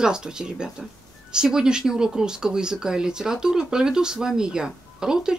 Здравствуйте, ребята! Сегодняшний урок русского языка и литературы проведу с вами я, Ротарь